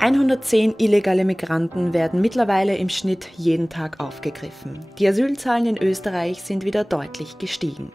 110 illegale Migranten werden mittlerweile im Schnitt jeden Tag aufgegriffen. Die Asylzahlen in Österreich sind wieder deutlich gestiegen.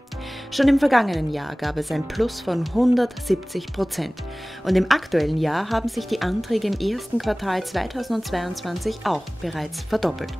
Schon im vergangenen Jahr gab es ein Plus von 170 Prozent. Und im aktuellen Jahr haben sich die Anträge im ersten Quartal 2022 auch bereits verdoppelt.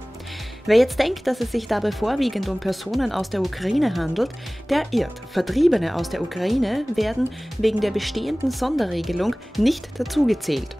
Wer jetzt denkt, dass es sich dabei vorwiegend um Personen aus der Ukraine handelt, der irrt. Vertriebene aus der Ukraine werden wegen der bestehenden Sonderregelung nicht dazugezählt.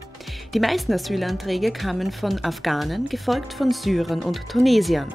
Die meisten Asylanträge kamen von Afghanen, gefolgt von Syrern und Tunesiern.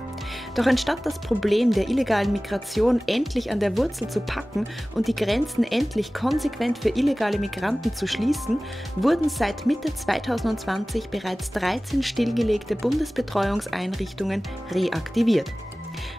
Doch anstatt das Problem der illegalen Migration endlich an der Wurzel zu packen und die Grenzen endlich konsequent für illegale Migranten zu schließen, wurden seit Mitte 2020 bereits 13 stillgelegte Bundesbetreuungseinrichtungen reaktiviert.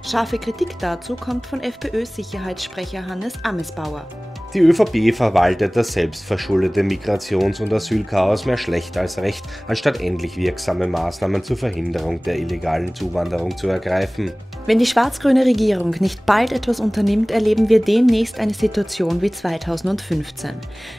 Scharfe Kritik dazu kommt von FPÖ-Sicherheitssprecher Hannes Amesbauer. Die ÖVP verwaltet das selbstverschuldete Migrations- und Asylchaos mehr schlecht als recht, anstatt endlich wirksame Maßnahmen zur Verhinderung der illegalen Zuwanderung zu ergreifen. Wenn die schwarz-grüne Regierung nicht bald etwas unternimmt, erleben wir demnächst eine Situation wie 2015.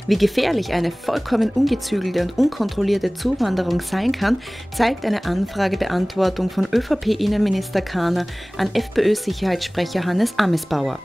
Wie gefährlich eine vollkommen ungezügelte und unkontrollierte Zuwanderung sein kann, zeigt eine Anfragebeantwortung von ÖVP-Innenminister Kahner an FPÖ-Sicherheitssprecher Hannes Amesbauer.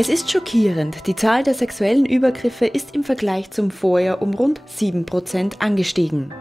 Es ist schockierend, die Zahl der sexuellen Übergriffe ist im Vergleich zum Vorjahr um rund 7% angestiegen.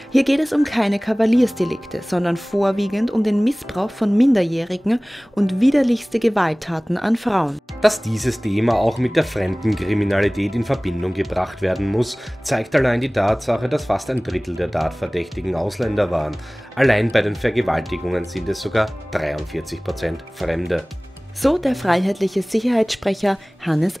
Hier geht es um keine Kavaliersdelikte, sondern vorwiegend um den Missbrauch von Minderjährigen und widerlichste Gewalttaten an Frauen. Dass dieses Thema auch mit der Fremdenkriminalität in Verbindung gebracht werden muss, zeigt allein die Tatsache, dass fast ein Drittel der Tatverdächtigen Ausländer waren. Allein bei den Vergewaltigungen sind es sogar 43% Fremde. So der freiheitliche Sicherheitssprecher Hannes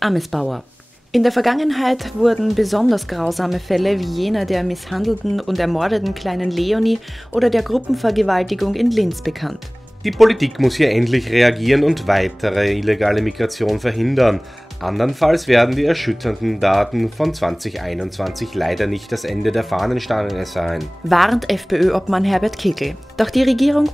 Amesbauer. In der Vergangenheit wurden besonders grausame Fälle wie jener der misshandelten und ermordeten kleinen Leonie oder der Gruppenvergewaltigung in Linz bekannt. Die Politik muss hier endlich reagieren und weitere illegale Migration verhindern. Andernfalls werden die erschütternden Daten von 2021 leider nicht das Ende der Fahnenstange sein. Warnt FPÖ-Obmann Herbert Kickl. Doch die Regierung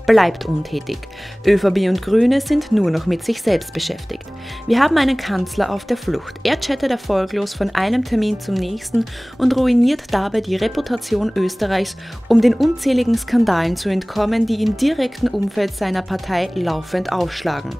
bleibt untätig. ÖVP und Grüne sind nur noch mit sich selbst beschäftigt. Wir haben einen Kanzler auf der Flucht. Er chattet erfolglos von einem Termin zum nächsten und ruiniert dabei die Reputation Österreichs, um den unzähligen Skandalen zu entkommen, die im direkten Umfeld seiner Partei laufend aufschlagen.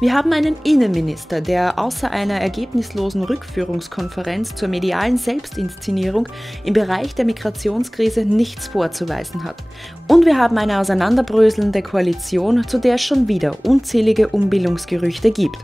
Wir haben einen Innenminister, der außer einer ergebnislosen Rückführungskonferenz zur medialen Selbstinszenierung im Bereich der Migrationskrise nichts vorzuweisen hat. Und wir haben eine auseinanderbröselnde Koalition, zu der es schon wieder unzählige Umbildungsgerüchte gibt.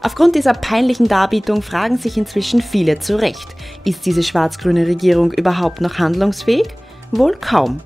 Aufgrund dieser peinlichen Darbietung fragen sich inzwischen viele zu Recht, ist diese schwarz-grüne Regierung überhaupt noch handlungsfähig? Wohl kaum.